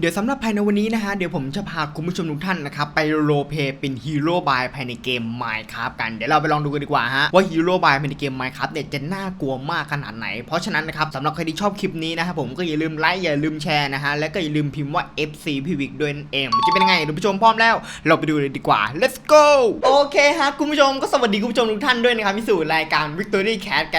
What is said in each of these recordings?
เดี๋ยวสำหรับภายในวันนี้นะฮะ เดี๋ยวผมจะพาคุณผู้ชมทุกท่านนะครับ ไปโรเพลย์เป็นฮีโร่บายภายในเกม Minecraft กัน เดี๋ยวเราไปลองดูกันดีกว่าฮะ ว่าฮีโร่บายภายในเกม Minecraft เนี่ยจะน่ากลัวมากขนาดไหน เพราะฉะนั้นนะครับสำหรับใครที่ชอบคลิปนี้นะครับผมก็อย่าลืมไลค์อย่าลืมแชร์นะฮะ และก็อย่าลืมพิมพ์ว่า FC พี่วิกด้วยนั่นเองจะเป็นยังไงเดี๋ยวผู้ชมพร้อมแล้ว เราไปดูเลยดีกว่า let's go โอเคฮะคุณผู้ชมก็สวัสดีคุณผู้ชมทุกท่านด้วยนะครับที่สู่รายการ Victory Cat กั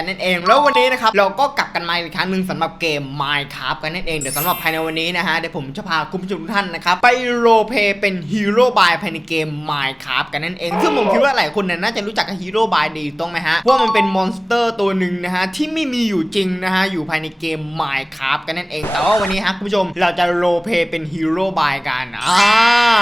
นนั่นเอง แล้ววันนี้นะครับเราก็กลับกันมาอีกครั้งหนึ่งสำหรับเกม Minecraft กันนั่นเองเดี๋ยวสำหรับภายในวันนี้นะฮะเดี๋ยวผมจะพาคุณผู้ชมทุกท่านนะครับ ไปโรเพเป็นฮีโร่บายภายในเกม Minecraft กันนั่นเอง ซึ่งผมคิดว่าหลายคนเนี่ยน่าจะรู้จักกับฮีโร่บายดีถูกต้องไหมฮะ ว่ามันเป็นมอนสเตอร์ตัวหนึ่งนะฮะ ที่ไม่มีอยู่จริงนะฮะ อยู่ภายในเกม Minecraft กันนั่นเอง แต่ว่าวันนี้ฮะคุณผู้ชมเราจะโรเพเป็นฮีโร่บายกันอ่า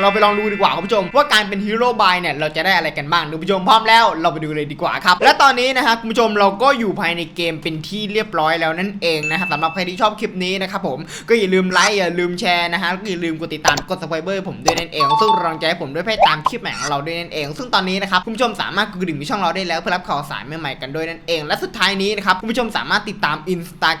เราไปลองดูดีกว่าคุณผู้ชม ว่าการเป็นฮีโร่บายเนี่ยเราจะได้อะไรกันบ้างคุณผู้ชมพร้อมแล้ว เราไปดูเลยดีกว่าครับและตอนนี้นะฮะคุณผู้ชมเราก็อยู่ภายในเกมเป็นที่เรียบร้อยแล้วนั่นเองนะฮะสำหรับใครที่ชอบคลิปนี้นะครับผมก็อย่าลืมไลค์อย่าลืมแชร์นะฮะก็อย่าลืมกดติดตามกด subscribe ผมด้วยนั่นเอง ซึ่งราจะให้ผมด้วยเพื่อตามคลิปใหม่ของเราด้วยนั่นเอง ซึ่งตอนนี้นะครับคุณผู้ชมสามารถกดกระดิ่งที่ช่องเราได้แล้วเพื่อรับข่าวสารใหม่ๆกันด้วยนั่นเอง และสุดท้ายนี้นะครับคุณผู้ชมสามารถติดตามอินสตาแ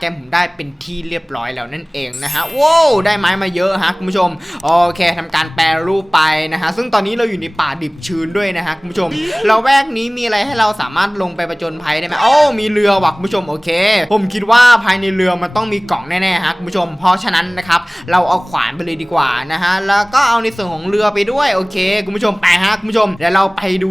กรมผมได้เป็นที่เรียบร้อยแล้วนั่นเองนะฮะว้าวได้ไม้มาเยอะฮะคุณผู้ชมโอเคทำการแปลรูปไปนะฮะซึ่งตอนนี้เราอยู่ในป่าดิบชื้นด้วยนะฮะคุณผู้ชมเราแวกนี้มีอะไรให้เราสามารถลงไปประจนภัยได้ไหมโอ้มีเรือว่ะคุณผู้ชมโอเค ผมคิดว่าภายในเรือมันต้องมีกล่องแน่ๆฮะคุณผู้ชม เพราะฉะนั้นนะครับเราเอาขวานไปเลยดีกว่านะฮะแล้วก็เอาในส่วนของเรือไปด้วยโอเคคุณผู้ชมไปฮะคุณผู้ชมเดี๋ยวเราไปดู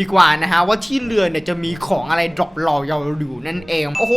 ดีกว่านะฮะว่าที่เรือเนี่ยจะมีของอะไรดรอปรอเราอยู่นั่นเองโอ้โห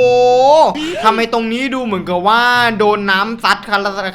ทำไมตรงนี้ดูเหมือนกับว่าโดนน้ำซัด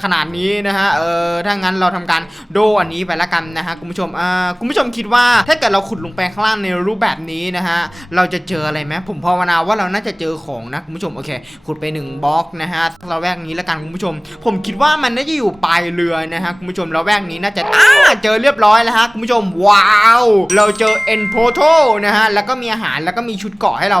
ขนาดนี้นะฮะเออถ้างั้นเราทำการโดอันนี้ไปละกันนะฮะคุณผู้ชมอ่าคุณผู้ชมคิดว่าถ้าเกิดเราขุดลงไปข้างล่างในรูปแบบนี้นะฮะเราจะเจออะไรไหมผมภาวนาว่าเราน่าจะเจอของนะคุณผู้ชมโอเคขุดไปหนึ่งบล็อกนะฮะเราแวกนี้ละกันคุณผู้ชม ผมคิดว่ามันน่าจะอยู่ปลายเรือนะฮะคุณผู้ชมเราแวกนี้น่าจะอ่าเจอเรียบร้อยแล้วฮะคุณผู้ชมว้าว เราเจอเอ็นโพโตนะฮะแล้วก็มีอาหารแล้วก็มีชุดเกาะให้เรา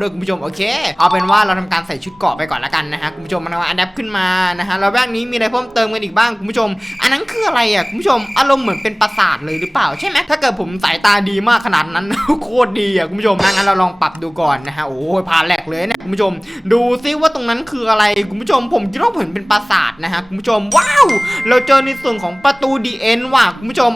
ด้วยคุณผู้ชมโอเค เอาเป็นว่าเราทำการใส่ชุดเกาะไปก่อนละกันนะฮะคุณผู้ชมมันเอาอันดับขึ้นมานะฮะเราแวกนี้มีอะไรเพิ่มเติมกันอีกบ้างคุณผู้ชม อันนั้นคืออะไรอะคุณผู้ชมอารมณ์เหมือนเป็นปราสาทเลยหรือเปล่าใช่ไหมถ้าเกิดผมสายตาดีมากขนาดนั้นโคตรดีอะคุณผู้ชมงั้นเราลองปรับดูก่อนนะฮะโอ้ยพาแหลกเลยเนี่ยคุณผู้ชม ดูซิว่าตรงนั้นคืออะไรคุณผู้ชม ผมคิดว่าผมเป็นปราสาทนะฮะคุณผู้ชมว้าว เราเจอในส่วนของประตูดีเอ็นว่ะคุณผู้ชม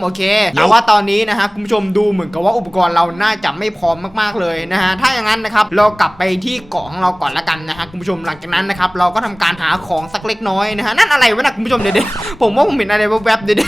โอเคแต่ว่าตอนนี้นะฮะคุณผู้ชมดูเหมือนกับว่าอุปกรณ์เราน่าจะไม่พร้อมมากๆเลยนะฮะถ้าอย่างนั้นนะครับเรากลับไปที่เกาะของเราก่อนละกันนะฮะคุณผู้ชมหลังจากนั้นนะครับเราก็ทำการหาของสักเล็กน้อยนะฮะนั่นอะไรวะนะคุณผู้ชมเดี๋ยวๆผมว่าผมเห็นอะไรแวบๆเดี๋ยว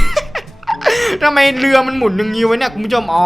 ๆทำไมเรือมันหมุนอย่างนี้วะเนี่ยคุณผู้ชม อ๋อ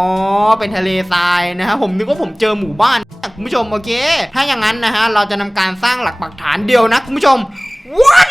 เป็นทะเลทรายนะฮะผมนึกว่าผมเจอหมู่บ้านคุณผู้ชมโอเค ถ้าอย่างนั้นนะฮะเราจะนำการสร้างหลักปักฐานเดียวนะคุณผู้ชม what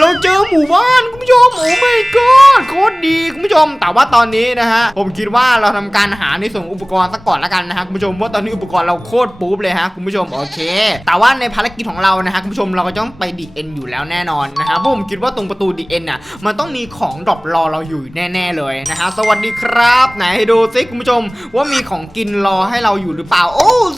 เราเจอหมู่บ้านคุณผู้ชมโอ้ my god โคตรดีคุณผู้ชม แต่ว่าตอนนี้นะฮะผมคิดว่าเราทำการหาในส่วนอุปกรณ์สักก่อนละกันนะฮะคุณผู้ชมว่าตอนนี้อุปกรณ์เราโคตรปุ๊บเลยฮะคุณผู้ชมโอเค แต่ว่าในภารกิจของเรานะฮะคุณผู้ชมเราก็ต้องไปดีเอ็นอยู่แล้วแน่นอนนะฮะเพราะผมคิดว่าตรงประตูดีเอ็นน่ะมันต้องมีของดรอปรอเราอยู่แน่ ๆเลยนะฮะสวัสดีครับ ไหนดูซิคุณผู้ชม ว่ามีของกินรอให้เราอยู่หรือเปล่า โอ้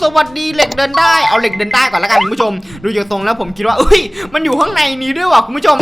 สวัสดีเหล็กเดินได้เอาเหล็กเดินได้ก่อนละกันคุณผู้ชม ดูจากทรงแล้วผมคิดว่าเอ้ยมันอยู่ข้างในนี้ด้วยว่ะคุณผู้ชม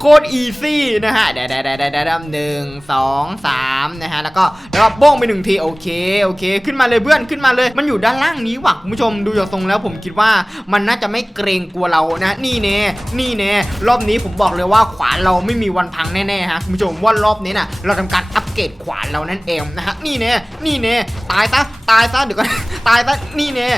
โคตรอีซี่นะฮะเดี๋ยวเดี๋ยวเดี๋ยวเดะหนึ่งสองสามนะฮะแล้วก็แล้วก็โบ้งไปหนึ่งทีโอเคโอเค ขึ้นมาเลยเพื่อนขึ้นมาเลย มันอยู่ด้านล่างนี้ว่ะคุณผู้ชมดูจากทรงแล้วผมคิดว่ามันน่าจะไม่เกรงกลัวเรานะนี่เน่นี่เน่รอบนี้ผมบอกเลยว่าขวานเราไม่มีวันพังแน่ๆฮะคุณผู้ชมว่ารอบนี้น่ะเราทำการอั เกรดขวานเรานั่นเองนะฮะนี่เน่นี่เน่ตายซะตายซะเดี๋ยวก่อนตายซะนี่เน่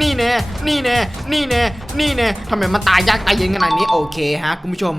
นี่เน่นี่เน่นี่เน่นี่เน่ทำไมมันตายยากตายเย็นขนาดนี้โอเคฮะคุณผู้ชม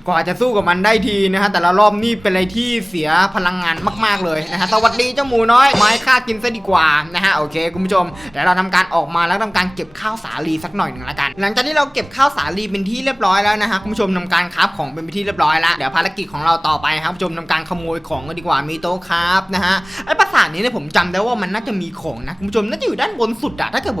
กว่าจะสู้กับมันได้ทีนะฮะแต่ละรอบนี่เป็นอะไรที่เสียพลังงานมาก ๆเลยนะฮะสวัสดีเจ้าหมูน้อยไม้ฆ่ากินซะดีกว่านะฮะโอเคคุณผู้ชมเดี๋ยวเราทำการออกมาแล้วทำการเก็บข้าวสาลีสักหน่อยหนึ่งละกัน หลังจากที่เราเก็บข้าวสาลีเป็นที่เรียบร้อยแล้วนะฮะคุณผู้ชมทำการคราฟของเป็นที่เรียบร้อยแล้วเดี๋ยวภารกิจของเราต่อไปครับคุณผู้ชมทำการขโมยของกันดีกว่ามีโต๊ะครับนะฮะไอ้ปราสาทนี้เนี่ยผมจำได้ว่ามันน่าจะมีของนะคุณผู้ชมน่าจะอยู่ด้านบนสุดอะถ้าเกิดผ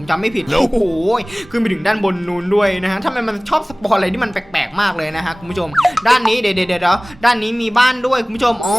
มจำไม่ผิดโอ้โหขึ้นไปถึงด้านบนนู้นด้วยนะฮะทำไมมันชอบสปอนอะไรที่มันแปลกๆมากเลยนะฮะคุณผู้ชม ด้านนี้เดี๋ยวเดี๋ยวเดี๋ยวด้านนี้มีบ้านด้วยคุณผู้ชมอ๋อ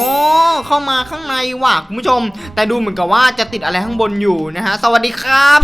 เข้ามาข้างในว่ะคุณผู้ชม แต่ดูเหมือนกับว่าจะติดอะไรข้างบนอยู่นะฮะสวัสดีครับ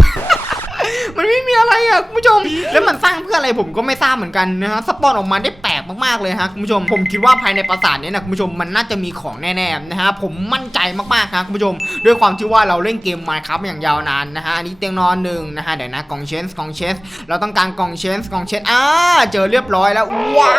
มันไม่มีอะไรอะคุณผู้ชม แล้วมันสร้างเพื่ออะไรผมก็ไม่ทราบเหมือนกันนะฮะสปอนออกมาได้แปลกมากๆเลยฮะคุณผู้ชม ผมคิดว่าภายในปราสาทเนี้นะคุณผู้ชมมันน่าจะมีของแน่ๆนะฮะผมมั่นใจมากๆครับคุณผู้ชม ด้วยความที่ว่าเราเล่นเกม Minecraft มาอย่างยาวนานนะฮะอันนี้เตียงนอนหนึ่งนะฮะเดี๋ยวนะกล่องเชนส์กล่องเชนส์เราต้องการกล่องเชนส์กล่องเชนส์อ่าเจอเรียบร้อยแล้วว้า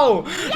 ว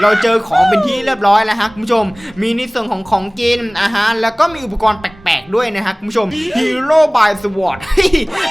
เราเจอของเป็นที่เรียบร้อยแล้วฮะคุณผู้ชม มีในส่วนของของกินอะฮะแล้วก็มีอุปกรณ์แปลกๆด้วยนะฮะคุณผู้ชม Hero by Sword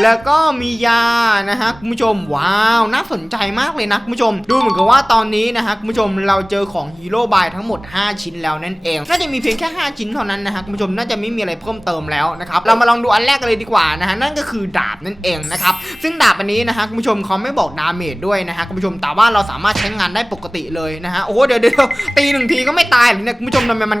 แล้วก็มียานะฮะคุณผู้ชมว้าวน่าสนใจมากเลยนะคุณผู้ชม ดูเหมือนกับว่าตอนนี้นะฮะคุณผู้ชมเราเจอของ Hero by ทั้งหมด 5 ชิ้นแล้วนั่นเอง น่าจะมีเพียงแค่ 5 ชิ้นเท่านั้นนะฮะคุณผู้ชมน่าจะไม่มีอะไรเพิ่มเติมแล้วนะครับเรามาลองดูอันแรกกันเลยดีกว่านะฮะนั่นก็คือดาบนั่นเองนะครับซึ่งดาบอันนี้นะฮะคุณผู้ชมเขาไม่บอกดาเมจด้วยนะฮะคุณผู้ชมแต่ว่าเราสามารถใช้งานได้ปกติเลยนะฮะโอ้เดี๋ยวเดี๋ยวตีหนึ่งทีก็ไม่ตายหรอเนี่ยคุณผู้ชมทำไมมัน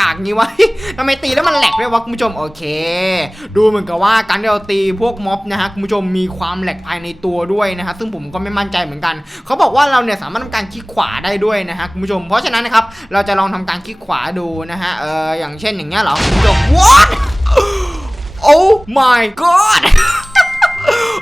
กากงี้วะทำไมตีแล้วมันแหลกด้วยวะคุณผู้ชมโอเค ดูเหมือนกับว่าการที่เราตีพวกม็อบนะฮะคุณผู้ชมมีความแหลกภายในตัวด้วยนะฮะซึ่งผมก็ไม่มั่นใจเหมือนกัน เขาบอกว่าเราเนี่ยสามารถทำการคลิกขวาได้ด้วยนะฮะคุณผู้ชม เพราะฉะนั้นนะครับเราจะลองทำการคลิกขวาดูนะฮะเอออย่างเช่นอย่างเงี้ยเหรอคุณผู้ชม what oh my god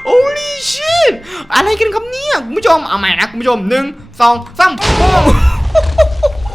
holy shit อะไรกันครับเนี่ยคุณผู้ชมเอาใหม่นะคุณผู้ชมหนึ่งสองสาม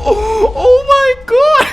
โอ้ oh my god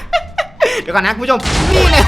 เดี๋ยวก่อนนะคุณผู้ชมนี่เลย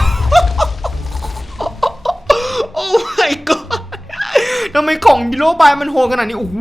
โอ้ my god ทำไมของฮีโร่บายมันโหดขนาดนี้โอ้โห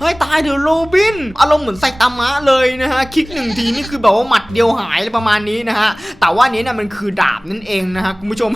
เฮ้ยตายเถอะโรบิน อารมณ์เหมือนไซตามะเลยนะฮะ คลิกหนึ่งทีนี่คือแบบว่าหมัดเดียวหายเลยประมาณนี้นะฮะ แต่ว่านี้นะมันคือดาบนั่นเองนะฮะคุณผู้ชม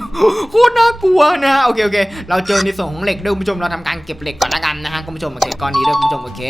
โคตรน่ากลัวนะฮะโอเคโอเค เราเจอในส่วนของเหล็กด้วยคุณผู้ชมเราทำการเก็บเหล็กก่อนละกันนะฮะคุณผู้ชมโอเคก้อนนี้ด้วยคุณผู้ชมโอเค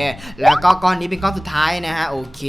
แล้วก็ก้อนนี้เป็นก้อนสุดท้ายนะฮะโอเค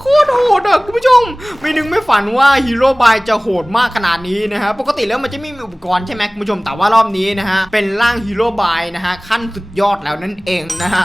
โคตรโหดอะคุณผู้ชม ไม่นึกไม่ฝันว่าฮีโร่บายจะโหดมากขนาดนี้นะฮะ ปกติแล้วมันจะไม่มีอุปกรณ์ใช่ไหมคุณผู้ชม แต่ว่ารอบนี้นะฮะ เป็นร่างฮีโร่บายนะฮะ ขั้นสุดยอดแล้วนั่นเองนะฮะ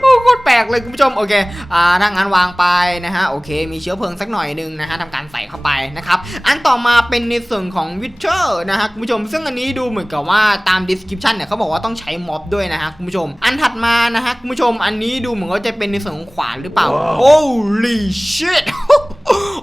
โอ้โคตรแปลกเลยคุณผู้ชมโอเคอ่าถ้างั้นวางไปนะฮะโอเค มีเชื้อเพลิงสักหน่อยหนึงนะฮะทำการใส่เข้าไปนะครับอันต่อมาเป็นในส่วนของวิเชอร์นะฮะคุณผู้ชม ซึ่งอันนี้ดูเหมือนกับว่าตาม description เนี่ยเขาบอกว่าต้องใช้ม็อบด้วยนะฮะคุณผู้ชม อันถัดมานะฮะคุณผู้ชมอันนี้ดูเหมือนว่าจะเป็นในส่วนของขวานหรือเปล่า Holy shit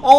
โอ้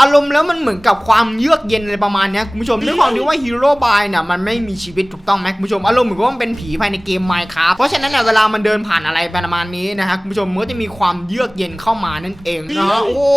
อารมณ์แล้วมันเหมือนกับความเยือกเย็นอะไรประมาณเนี้ยคุณผู้ชมด้วยความที่ว่าฮีโร่บายเนี่ยมันไม่มีชีวิตถูกต้องไหมคุณผู้ชมอารมณ์เหมือนกับว่ามันเป็นผีภายในเกม Minecraft เพราะฉะนั้นเนี่ยเวลามันเดินผ่านอะไรประมาณนี้นะฮะคุณผู้ชมมันก็จะมีความเยือกเย็นเข้ามานั่นเองนะฮะโอ้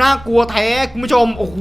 น่ากลัวแท้คุณผู้ชมโอ้โห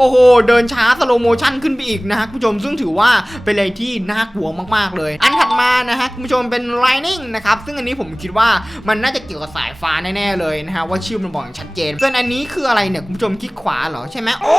โอ้โห เดินช้าสโลโมชั่นขึ้นไปอีกนะฮะคุณผู้ชมซึ่งถือว่าเป็นอะไรที่น่ากลัวมากๆเลย อันถัดมานะฮะคุณผู้ชมเป็น Lightning นะครับซึ่งอันนี้ผมคิดว่ามันน่าจะเกี่ยวกับสายฟ้าแน่ๆเลยนะฮะว่าชื่อมันบอกอย่างชัดเจนส่วนอันนี้คืออะไรเนี่ยคุณผู้ชมคลิกขวาเหรอใช่ไหมโอ้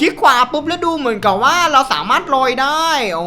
คลิกขวาปุ๊บแล้วดูเหมือนกับว่าเราสามารถลอยได้โอ้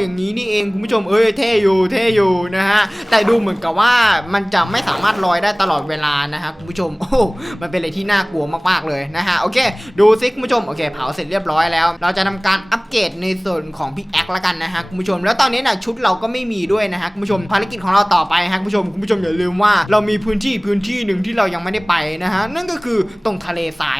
อย่างนี้นี่เองคุณผู้ชมเอ้ยเท่อยู่เท่อยู่นะฮะแต่ดูเหมือนกับว่ามันจะไม่สามารถลอยได้ตลอดเวลานะฮะคุณผู้ชมโอ้มันเป็นอะไรที่น่ากลัวมากๆเลยนะฮะโอเค ดูซิคุณผู้ชมโอเค เผาเสร็จเรียบร้อยแล้ว เราจะทำการอัปเกรดในส่วนของพิกแอคละกันนะฮะคุณผู้ชม แล้วตอนนี้นะชุดเราก็ไม่มีด้วยนะฮะคุณผู้ชมภารกิจของเราต่อไปฮะคุณผู้ชมคุณผู้ชมอย่าลืมว่าเรามีพื้นที่พื้นที่หนึ่งที่เรายังไม่ได้ไปนะฮะนั่นก็คือตรงทะเลทราย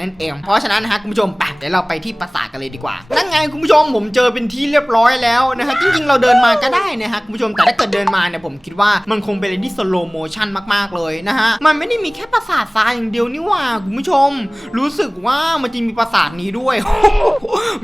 นั่นเอง เพราะฉะนั้นนะฮะคุณผู้ชมไปเดี๋ยวเราไปที่ปราสาทกันเลยดีกว่านั่นไงคุณผู้ชมผมเจอเป็นที่เรียบร้อยแล้วนะฮะจริงๆเราเดินมาก็ได้นะฮะคุณผู้ชมแต่ถ้าเกิดเดินมาเนี่ยผมคิดว่ามันคงเป็นอะไรที่สโลโมชั่นมากๆเลยนะฮะมันไม่ได้มีแค่ปราสาททรายอย่างเดียวนี่หว่าคุณผู้ชมรู้สึกว่ามันจะมีปราสาทนี้ด้วย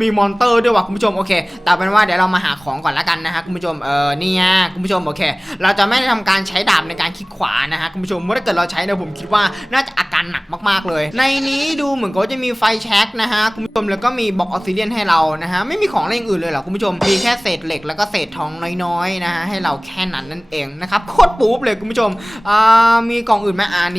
มีมอนเตอร์ด้วยว่ะคุณผู้ชมโอเคแต่เป็นว่าเดี๋ยวเรามาหาของก่อนละกันนะฮะคุณผู้ชมเออนี่ฮะคุณผู้ชมโอเค เราจะไม่ได้ทำการใช้ดาบในการคลิกขวานะฮะคุณผู้ชมเมื่อเกิดเราใช้เนี่ยผมคิดว่าน่าจะอาการหนักมากๆเลย ในนี้ดูเหมือนก็จะมีไฟแช็กนะฮะคุณผู้ชมแล้วก็มีบล็อกออสซิเดียนให้เรานะฮะไม่มีของอะไรอื่นเลยเหรอคุณผู้ชมมีแค่เศษเหล็กแล้วก็เศษทองน้อยๆนะฮะให้เราแค่นั้นนั่นเองนะครับโคตรปุ๊บเลยคุณผู้ชมอ่ามีกล่องอื่นไหมอ่าเ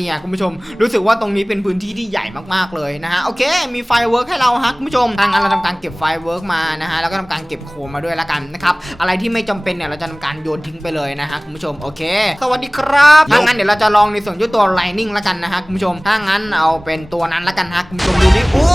นี่ยคุณผู้ชมรู้สึกว่าตรงนี้เป็นพื้นที่ที่ใหญ่มากๆเลยนะฮะโอเค มีไฟเวิร์กให้เราฮะคุณผู้ชมทางนั้นเราทำการเก็บไฟเวิร์กมานะฮะแล้วก็ทำการเก็บโคมมาด้วยละกันนะครับอะไรที่ไม่จำเป็นเนี่ยเราจะทำการโยนทิ้งไปเลยนะฮะคุณผู้ชมโอเค สวัสดีครับถ้างั้นเดี๋ยวเราจะลองในส่วนยุตัว Lightning ละกันนะฮะคุณผู้ชมถ้างั้นเอาเป็นตัวนั้นละกันฮะคุณผู้ชมดูดิโอ้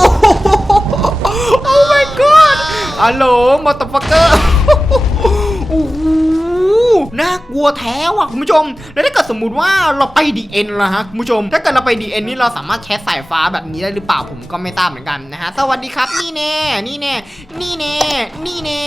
โอ้ my god ฮัลโหลมอเตอร์ฟักเกอร์โอ้โห น่ากลัวแท้ว่ะคุณผู้ชม แล้วถ้าเกิดสมมุติว่าเราไปดีเอ็นล่ะฮะคุณผู้ชม ถ้าเกิดเราไปดีเอ็นนี่เราสามารถแคสสายฟ้าแบบนี้ได้หรือเปล่าผมก็ไม่ทราบเหมือนกันนะฮะสวัสดีครับนี่แน่นี่แน่นี่แน่นี่แน่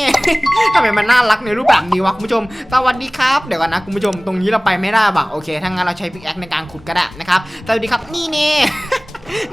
ทำไมมันน่ารักในรูปแบบนี้วะคุณผู้ชม สวัสดีครับเดี๋ยวก่อนนะคุณผู้ชม ตรงนี้เราไปไม่ได้บ่ะโอเคถ้างั้นเราใช้พิกแอคในการขุดก็ได้นะครับสวัสดีครับนี่แน่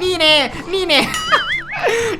นี่แน่นี่แน่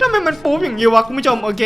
ทำไมมันปุ๊บอย่างนี้วะคุณผู้ชมโอเค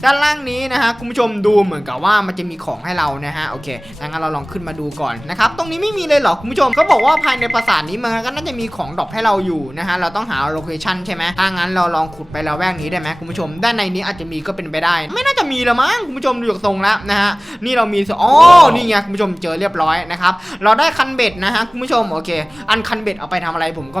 ด้านล่างนี้นะฮะคุณผู้ชมดูเหมือนกับว่ามันจะมีของให้เรานะฮะโอเคงั้นเราลองขึ้นมาดูก่อนนะครับตรงนี้ไม่มีเลยเหรอคุณผู้ชมก็บอกว่าภายในปราสาทนี้มันก็น่าจะมีของดรอปให้เราอยู่นะฮะเราต้องหาโลเคชันใช่ไหมถ้างั้นเราลองขุดไปแล้วแวกนี้ได้ไหมคุณผู้ชม ด้านในนี้อาจจะมีก็เป็นไปได้ ไม่น่าจะมีละมั้งคุณผู้ชมดูจากทรงแล้วนะฮะนี่เรามีอ๋อนี่ไงคุณผู้ชมเจอเรียบร้อยนะครับเราได้คันเบ็ดนะฮะคุณผู้ชมโอเค อันคันเบ็ดเอาไปทำอะไรผมก็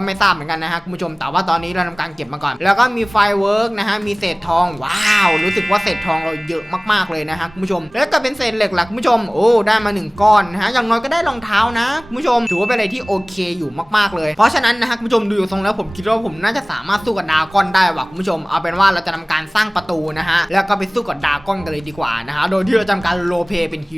ไม่ทราบเหมือนกันนะฮะคุณผู้ชมแต่ว่าตอนนี้เราทำการเก็บมาก่อน แล้วก็มีไฟเวิร์กนะฮะมีเศษทองว้าว รู้สึกว่าเศษทองเราเยอะมากๆเลยนะฮะคุณผู้ชม แล้วก็เป็นเศษเหล็กหลักคุณผู้ชมโอ้ได้มาหนึ่งก้อนนะฮะอย่างน้อยก็ได้รองเท้านะคุณผู้ชมถือว่าเป็นอะไรที่โอเคอยู่มากๆเลย เพราะฉะนั้นนะฮะคุณผู้ชมดูอยู่ทรงแล้วผมคิดว่าผมน่าจะสามารถสู้กับดราก้อนได้ว่ะคุณผู้ชมเอาเป็นว่าเราจะทำการสร้างประตูนะฮะแล้วก็ไปสู้กับดราก้อนกันเลยดีกว่านะฮะโดยที่เราทำการโลเพเป็นฮี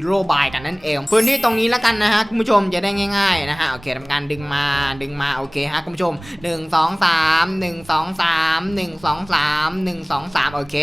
โร่บายกันนั่นเองพื้นที่ตรงนี้แล้วกันนะฮะคุณผู้ชมจะได้ง่ายๆนะฮะโอเคทำการดึงมาดึงมาโอเคฮะคุณผู้ชม 1 2 3 1 2 3 1 2องสามหนึ่งสองสามโอเค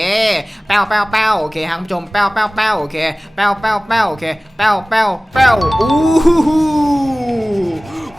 แป้วแป้วแป้วโอเคฮะคุณผู้ชมแป้วแป้วแป้วโอเค แป้วแป้วแป้วโอเค แป้วแป้วแป้วอู้หู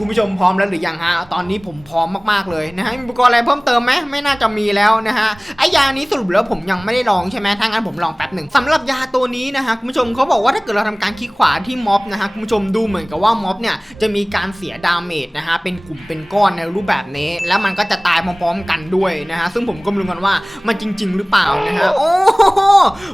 คุณผู้ชมพร้อมแล้วหรือยังฮะ ตอนนี้ผมพร้อมมากๆเลยนะฮะมีอุปกรณ์อะไรเพิ่มเติมไหมไม่น่าจะมีแล้วนะฮะไอยานี้สรุปแล้วผมยังไม่ได้ลองใช่ไหมถ้างั้นผมลองแป๊บหนึ่งสำหรับยาตัวนี้นะฮะคุณผู้ชมเขาบอกว่าถ้าเกิดเราทำการคลิกขวาที่ม็อบนะฮะคุณผู้ชมดูเหมือนกับว่าม็อบเนี่ยจะมีการเสียดาเมจนะฮะเป็นกลุ่มเป็นก้อนในรูปแบบนี้ แล้วมันก็จะตายพร้อมๆกันด้วยนะฮะซึ่งผมก็ไม่รู้กันว่ามันจริง ๆ หรือเปล่านะฮะโอ้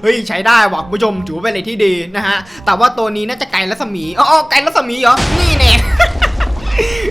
เฮ้ยใช้ได้ว่ะคุณผู้ชมถือว่าเป็นอะไรที่ดีนะฮะแต่ว่าตัวนี้น่าจะไกลรัศมีอ๋อไกลรัศมีเหรอนี่แน่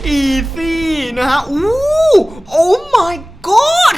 อีซี่นะฮะ อู้โอ้ my god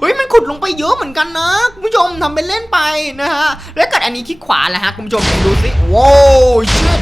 เฮ้ย มันขุดลงไปเยอะเหมือนกันนะ คุณผู้ชมทำเป็นเล่นไปนะฮะ แล้วกัดอันนี้ที่ขวาแหละฮะ คุณผู้ชมลองดูสิ ว้าวชิต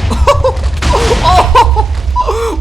โอ้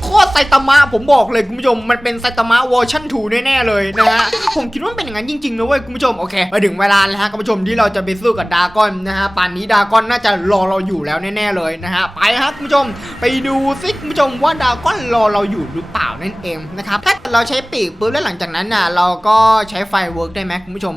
โคตรไซตามะผมบอกเลยคุณผู้ชมมันเป็นไซตามะเวอร์ชัน2แน่ๆเลยนะฮะผมคิดว่าเป็นอย่างนั้นจริงๆนะเว้ยคุณผู้ชมโอเคมาถึงเวลาแล้วฮะคุณผู้ชมที่เราจะไปสู้กับดากอนนะฮะป่านนี้ดากอนน่าจะรอเราอยู่แล้วแน่ๆเลยนะฮะไปฮะคุณผู้ชมไปดูสิคุณผู้ชมว่าดากอนรอเราอยู่หรือเปล่านั่นเองนะครับถ้าเราใช้ปีกปุ๊บแล้วหลังจากนั้นน่ะเราก็ใช้ไฟเวิร์กได้ไหมคุณผู้ชม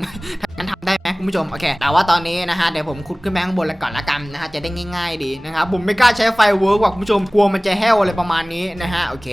คุณผู้ชมโอเค แต่ว่าตอนนี้นะฮะเดี๋ยวผมขุดขึ้นไปข้างบนแล้วก่อนละกันนะฮะจะได้ง่ายๆดีนะครับผมไม่กล้าใช้ไฟเวิร์กว่ะคุณผู้ชมกลัวมันจะแห้วอะไรประมาณนี้นะฮะโอเค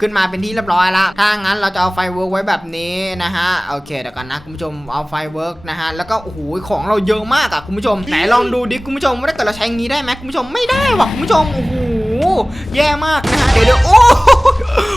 ขึ้นมาเป็นที่เรียบร้อยละถ้างั้นเราจะเอาไฟเวิร์กไว้แบบนี้นะฮะโอเคเดี๋ยวกันนะคุณผู้ชมเอาไฟเวิร์กนะฮะแล้วก็โอ้โหของเราเยอะมากอะคุณผู้ชมไหนลองดูดิคุณผู้ชมว่าถ้าเกิดเราใช้งี้ได้ไหมคุณผู้ชมไม่ได้ว่ะคุณผู้ชมโอ้โห แย่มากนะฮะเดี๋ยวเดี๋ยวโอ้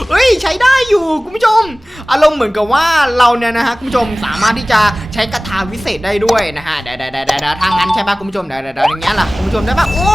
เฮ้ยใช้ได้อยู่คุณผู้ชม อารมณ์เหมือนกับว่าเราเนี่ยนะฮะคุณผู้ชมสามารถที่จะใช้กระทาวิเศษได้ด้วยนะฮะเดี๋ยวเดี๋ยวเดี๋ยวทางนั้นใช่ปะคุณผู้ชมเดี๋ยวเดี๋ยวอย่างเงี้ยล่ะคุณผู้ชมได้ปะโอ้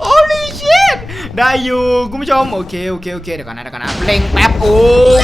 โอ้ลิ ชิตได้อยู่คุณผู้ชมโอเคโอเคโอเคเดี๋ยวก่อนนะเดี๋ยวก่อนนะเล็งแป๊บโอ้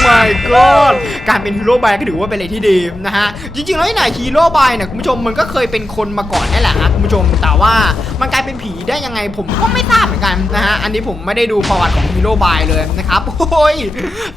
my god การเป็นฮีโร่บายก็ถือว่าเป็นอะไรที่ดีนะฮะจริงๆแล้วไอ้ไหนฮีโร่บายเนี่ยคุณผู้ชมมันก็เคยเป็นคนมาก่อนนี่แหละฮะคุณผู้ชมแต่ว่ามันกลายเป็นผีได้ยังไงผมก็ไม่ทราบเหมือนกันนะฮะอันนี้ผมไม่ได้ดูประวัติของฮีโร่บายเลยนะครับโอ้ย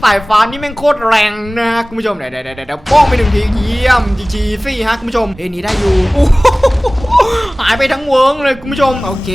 สายฟ้านี่แม่งโคตรแรงนะฮะคุณผู้ชมเดี๋ยวเดี๋ยวเดี๋ยวเดี๋ยวป้องไปหนึ่งทีเยี่ยมจีจีซี่ฮะคุณผู้ชมเอ้นี่ได้อยู่โอ้ หายไปทั้งเวิร์งเลยคุณผู้ชมโอเค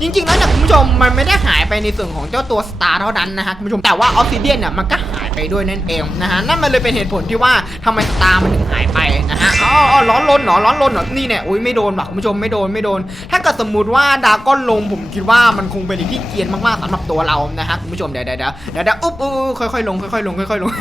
จริงๆแล้วเนี่ยคุณผู้ชมมันไม่ได้หายไปในส่วนของเจ้าตัวสตาร์เท่านั้นนะฮะคุณผู้ชมแต่ว่าออฟซิเดียนเนี่ยมันก็หายไปด้วยนั่นเองนะฮะนั่นมันเลยเป็นเหตุผลที่ว่าทำไมสตาร์มันถึงหายไปนะฮะอ๋ออร้อนรนเหรอร้อนรนเหรอนี่เนี่ยอุ้ยไม่โดนว่ะคุณผู้ชมไม่โดนไม่โดน ถ้าเกิดสมมติว่าดาก้อนลงผมคิดว่ามันคงเป็นอะไรที่เกียนมากๆสำหรับตัวเรานะฮะคุณผู้ชมเดี๋ยวเดี๋ยวเดี๋ยวเดี๋ยวเดี๋ยวอุ๊บอุ๊บอุ๊บค่อยๆลงค่อยๆลงค่อยๆลง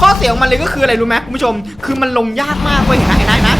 ข้อเสียของมันเลยก็คืออะไรรู้ไหมคุณผู้ชม คือมันลงยากมากเว้ยเห็นไหมเห็นไหม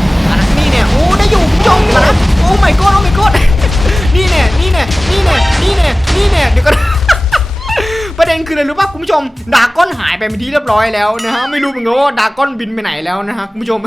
เห็นไหมอะนะนี่เนี่ยโอ้ได้อยู่คุณผู้ชมเห็นะโอ้ my god โอ้ my god นี่เนี่ยนี่เนี่ยนี่เนี่ยนี่เนี่ยนี่เนี่ยเดี๋ยวก่อนประเด็นคืออะไรรู้ป่ะคุณผู้ชมดาก้อนหายไปเป็นที่เรียบร้อยแล้วนะฮะไม่รู้เหมือนกันว่าดาก้อนบินไปไหนแล้วนะฮะคุณผู้ชม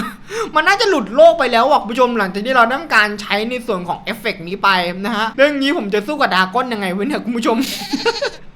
มันน่าจะหลุดโลกไปแล้วอะคุณผู้ชมหลังจากที่เราทำการใช้ในส่วนของเอฟเฟกต์นี้ไปนะฮะเรื่องนี้ผมจะสู้กับดาก้อนยังไงเว้ยเนี่ยคุณผู้ชม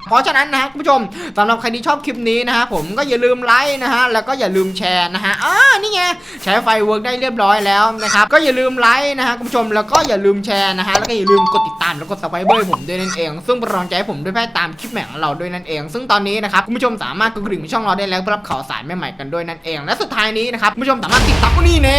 เพราะฉะนั้นนะคุณผู้ชมสำหรับใครที่ชอบคลิปนี้นะฮะผมก็อย่าลืมไลค์นะฮะแล้วก็อย่าลืมแชร์นะฮะอ่านี่ไงใช้ไฟเวิร์กได้เรียบร้อยแล้วนะครับก็อย่าลืมไลค์นะฮะคุณผู้ชมแล้วก็อย่าลืมแชร์นะฮะแล้วก็อย่าลืมกดติดตามแล้วกดซับสไครเบอร์ผมด้วยนั่นเอง ซึ่งเป็นกำลังใจผมด้วยแพ่ตามคลิปใหม่ของเราด้วยนั่นเอง ซึ่งตอนนี้นะครับคุณผู้ชมสามารถกดกริ่งช่องเราได้แล้วรับข่าวสารใหม่ๆกันด้วยนั่นเอง และสุดท้ายนี้นะครับคุณผู้ชมสามารถติดตามนี่เน่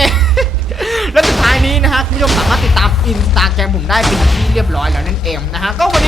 และสุดท้ายนี้นะฮะคุณผู้ชมสามารถติดตามอินสตาแกรมผมได้เป็นที่เรียบร้อยแล้วนั่นเองนะฮะก็วันนี้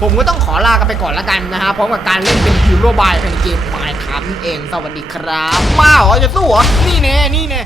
ผมก็ต้องขอลากันไปก่อนละกันนะฮะพร้อมกับการเล่นเป็นฮีโร่บายในเกมไมค์คัมเองสวัสดีครับ มาเหรอจะสู้เหรอนี่แน่นี่แน่